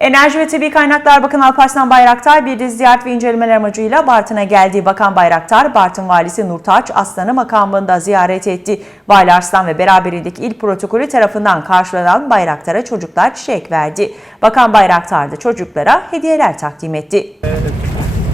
Enerji ve Tabi Kaynaklar Bakanı Alparslan Bayraktar bir dizi ziyaret ve incelemeler amacıyla Bartın'a geldi. Bakan Bayraktar, Bartın Valisi Nurtaç Aslan'ı makamında ziyaret etti. Vali Arslan ve beraberindeki il protokolü tarafından karşılanan Bayraktar'a çocuklar çiçek verdi. Bakan Bayraktar da çocuklara hediyeler takdim etti.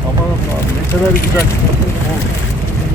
Aman Allah'ım ne kadar güzel.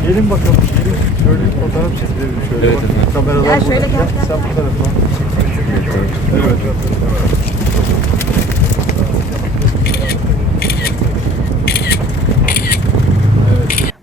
Gelin bakalım, gelin. Şöyle bir fotoğraf çekelim şöyle. Evet, Kameralar Gel şöyle burada. gel. Sen bu tarafa. Evet.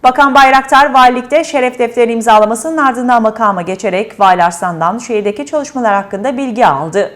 Bakan Bayraktar valilikte şeref defteri imzalamasının ardından makama geçerek Vali Arslan'dan şehirdeki çalışmalar hakkında bilgi aldı.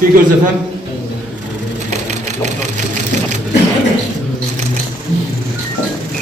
Çekiyoruz efendim.